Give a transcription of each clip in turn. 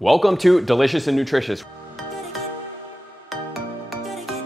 Welcome to Delicious and Nutritious,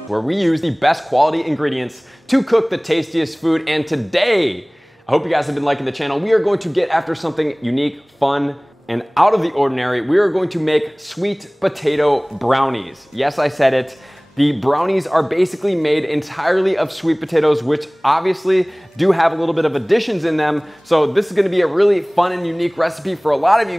where we use the best quality ingredients to cook the tastiest food. And today, I hope you guys have been liking the channel. We are going to get after something unique, fun, and out of the ordinary. We are going to make sweet potato brownies. Yes, I said it. The brownies are basically made entirely of sweet potatoes, which obviously do have a little bit of additions in them. So this is gonna be a really fun and unique recipe for a lot of you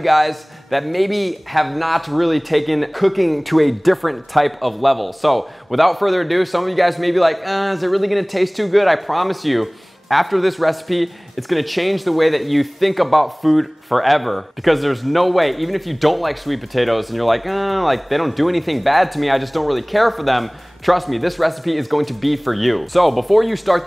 guys that maybe have not really taken cooking to a different type of level. So without further ado, some of you guys may be like, uh, is it really gonna taste too good? I promise you, after this recipe, it's gonna change the way that you think about food forever because there's no way, even if you don't like sweet potatoes and you're like, uh, like they don't do anything bad to me, I just don't really care for them, Trust me, this recipe is going to be for you. So before you start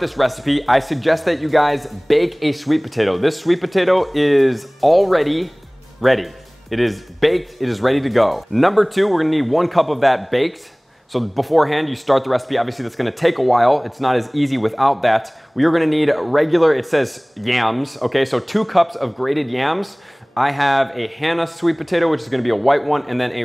this recipe, I suggest that you guys bake a sweet potato. This sweet potato is already ready. It is baked, it is ready to go. Number two, we're gonna need one cup of that baked. So beforehand, you start the recipe. Obviously, that's gonna take a while. It's not as easy without that. We are gonna need regular, it says yams, okay? So two cups of grated yams. I have a Hannah sweet potato, which is gonna be a white one, and then a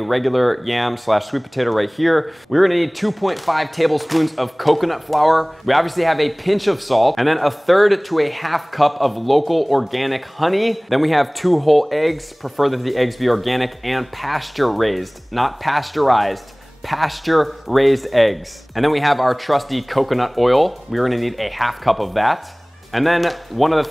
regular yam slash sweet potato right here. We're gonna need 2.5 tablespoons of coconut flour. We obviously have a pinch of salt, and then a third to a half cup of local organic honey. Then we have two whole eggs, prefer that the eggs be organic and pasture raised, not pasteurized pasture raised eggs. And then we have our trusty coconut oil. We're gonna need a half cup of that. And then one of the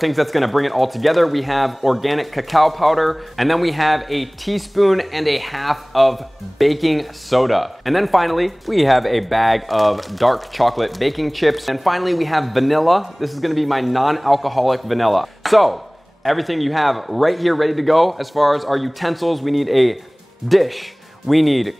things that's gonna bring it all together, we have organic cacao powder, and then we have a teaspoon and a half of baking soda. And then finally, we have a bag of dark chocolate baking chips. And finally, we have vanilla. This is gonna be my non-alcoholic vanilla. So, everything you have right here ready to go. As far as our utensils, we need a dish. We need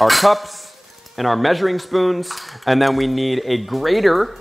our cups and our measuring spoons, and then we need a grater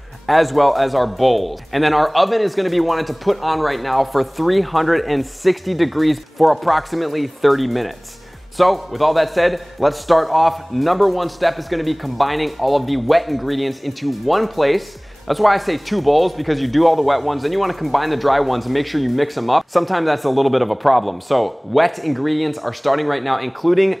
as well as our bowls. And then our oven is gonna be wanted to put on right now for 360 degrees for approximately 30 minutes. So with all that said, let's start off. Number one step is gonna be combining all of the wet ingredients into one place that's why I say two bowls because you do all the wet ones, then you wanna combine the dry ones and make sure you mix them up. Sometimes that's a little bit of a problem. So wet ingredients are starting right now, including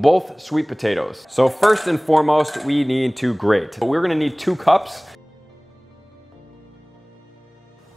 both sweet potatoes. So first and foremost, we need to grate. We're gonna need two cups.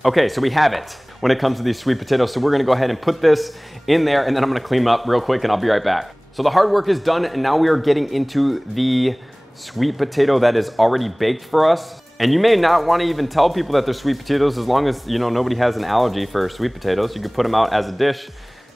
Okay, so we have it when it comes to these sweet potatoes. So we're gonna go ahead and put this in there and then I'm gonna clean up real quick and I'll be right back. So the hard work is done and now we are getting into the sweet potato that is already baked for us. And you may not want to even tell people that they're sweet potatoes as long as you know nobody has an allergy for sweet potatoes. You could put them out as a dish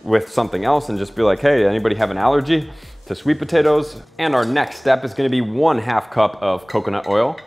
with something else and just be like, hey, anybody have an allergy to sweet potatoes? And our next step is gonna be one half cup of coconut oil.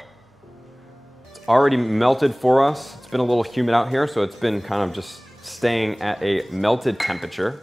It's already melted for us. It's been a little humid out here, so it's been kind of just staying at a melted temperature.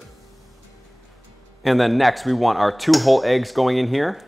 And then next we want our two whole eggs going in here.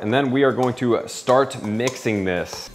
And then we are going to start mixing this.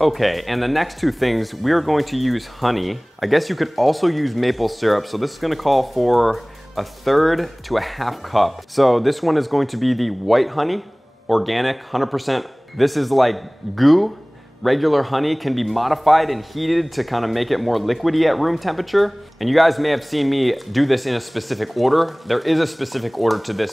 Okay, and the next two things, we are going to use honey. I guess you could also use maple syrup. So this is gonna call for a third to a half cup. So this one is going to be the white honey, organic, 100%. This is like goo. Regular honey can be modified and heated to kind of make it more liquidy at room temperature. And you guys may have seen me do this in a specific order. There is a specific order to this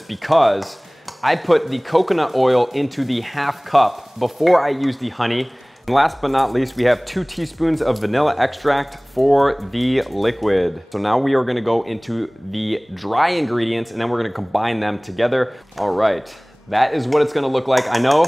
because I put the coconut oil into the half cup before I use the honey and last but not least, we have two teaspoons of vanilla extract for the liquid. So now we are gonna go into the dry ingredients and then we're gonna combine them together. All right, that is what it's gonna look like. I know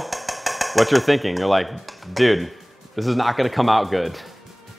what you're thinking. You're like, dude, this is not gonna come out good.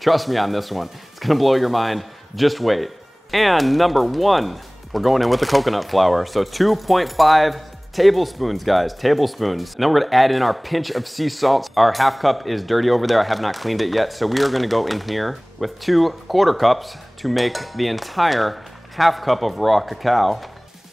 Trust me on this one. It's gonna blow your mind. Just wait. And number one, we're going in with the coconut flour. So 2.5 Tablespoons, guys, tablespoons. And then we're gonna add in our pinch of sea salt. Our half cup is dirty over there. I have not cleaned it yet. So we are gonna go in here with two quarter cups to make the entire half cup of raw cacao.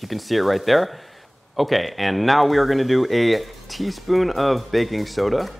You can see it right there. Okay, and now we are gonna do a teaspoon of baking soda.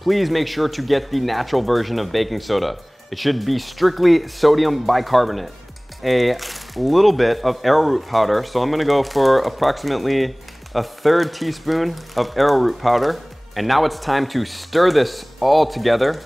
Please make sure to get the natural version of baking soda. It should be strictly sodium bicarbonate. A little bit of arrowroot powder. So I'm gonna go for approximately a third teaspoon of arrowroot powder. And now it's time to stir this all together.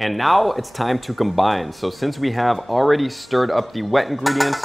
And now it's time to combine. So since we have already stirred up the wet ingredients,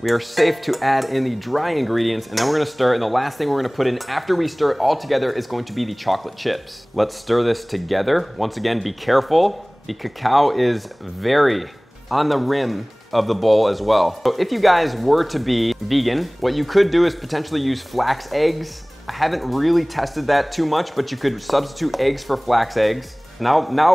we are safe to add in the dry ingredients and then we're gonna stir and the last thing we're gonna put in after we stir it all together is going to be the chocolate chips. Let's stir this together. Once again, be careful. The cacao is very on the rim of the bowl as well. So if you guys were to be vegan, what you could do is potentially use flax eggs. I haven't really tested that too much, but you could substitute eggs for flax eggs. Now, now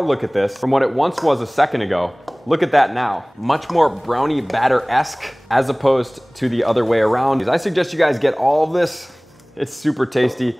look at this. From what it once was a second ago, look at that now. Much more brownie batter-esque as opposed to the other way around. I suggest you guys get all of this. It's super tasty.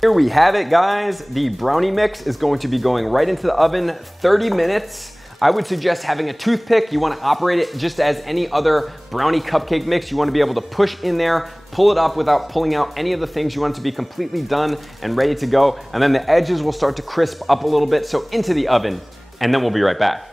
Here we have it, guys. The brownie mix is going to be going right into the oven, 30 minutes. I would suggest having a toothpick. You wanna operate it just as any other brownie cupcake mix. You wanna be able to push in there, pull it up without pulling out any of the things. You want to be completely done and ready to go. And then the edges will start to crisp up a little bit. So into the oven, and then we'll be right back.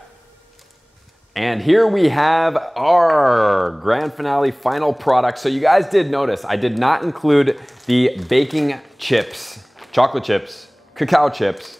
And here we have our grand finale final product. So you guys did notice I did not include the baking chips, chocolate chips, cacao chips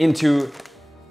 into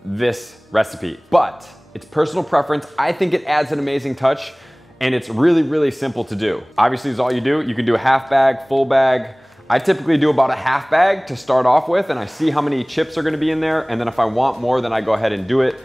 this recipe, but it's personal preference. I think it adds an amazing touch and it's really, really simple to do. Obviously, is all you do. You can do a half bag, full bag. I typically do about a half bag to start off with and I see how many chips are gonna be in there. And then if I want more, then I go ahead and do it.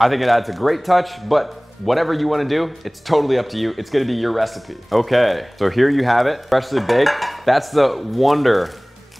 I think it adds a great touch, but whatever you wanna do, it's totally up to you. It's gonna be your recipe. Okay, so here you have it, freshly baked. That's the wonder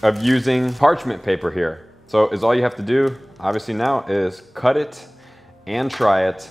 of using parchment paper here. So is all you have to do, obviously now, is cut it and try it.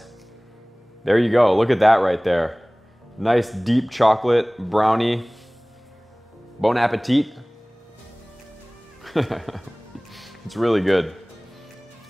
There you go, look at that right there. Nice deep chocolate brownie. Bon appetit. it's really good.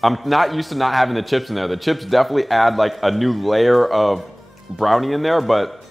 I'm not used to not having the chips in there. The chips definitely add like a new layer of brownie in there, but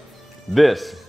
this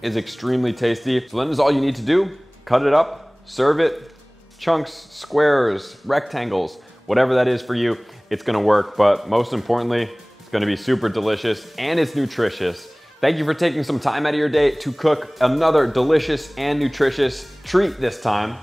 is extremely tasty. So then is all you need to do. Cut it up, serve it, chunks, squares, rectangles, whatever that is for you, it's gonna work. But most importantly, it's gonna be super delicious and it's nutritious. Thank you for taking some time out of your day to cook another delicious and nutritious treat this time.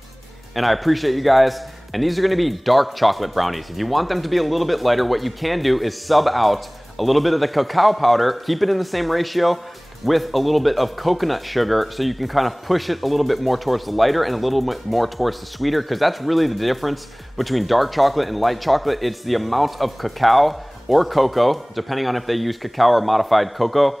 And I appreciate you guys. And these are gonna be dark chocolate brownies. If you want them to be a little bit lighter, what you can do is sub out a little bit of the cacao powder, keep it in the same ratio, with a little bit of coconut sugar so you can kind of push it a little bit more towards the lighter and a little bit more towards the sweeter because that's really the difference between dark chocolate and light chocolate. It's the amount of cacao or cocoa, depending on if they use cacao or modified cocoa,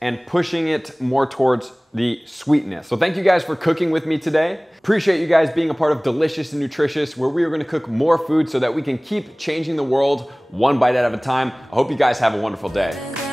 and pushing it more towards the sweetness. So thank you guys for cooking with me today. Appreciate you guys being a part of Delicious and Nutritious, where we are gonna cook more food so that we can keep changing the world one bite at a time. I hope you guys have a wonderful day.